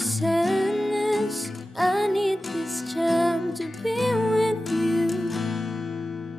sadness. I need this time to be with you.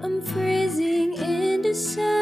I'm freezing in the sun.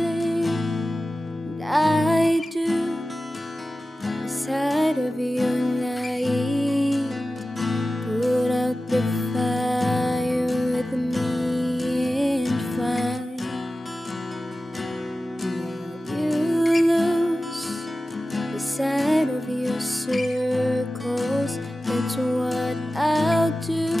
inside of your circles. That's what I'll do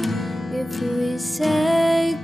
if we say.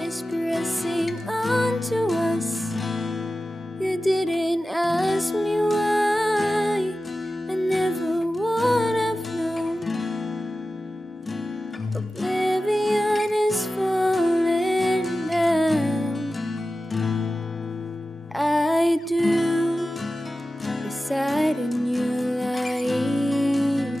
light in your light.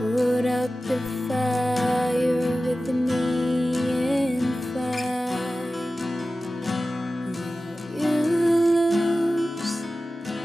Put out the fire with me and fire. You lose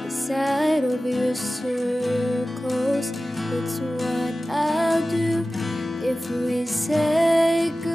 the side of your circles. It's what I'll do if we say goodbye.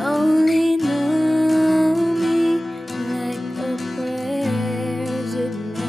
only know me like a prayer at night.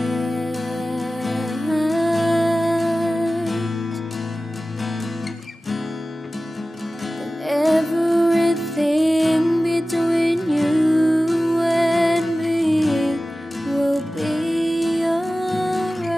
And everything between you and me will be alright.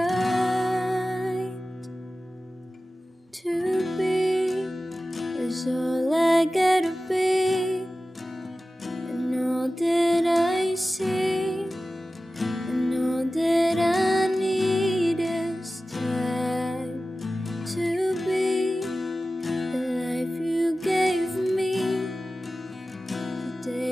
To be is all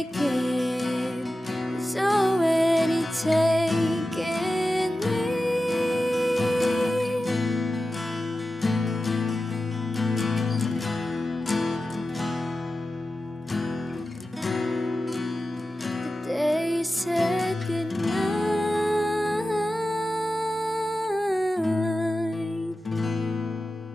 it's already taken me. The day you said goodnight.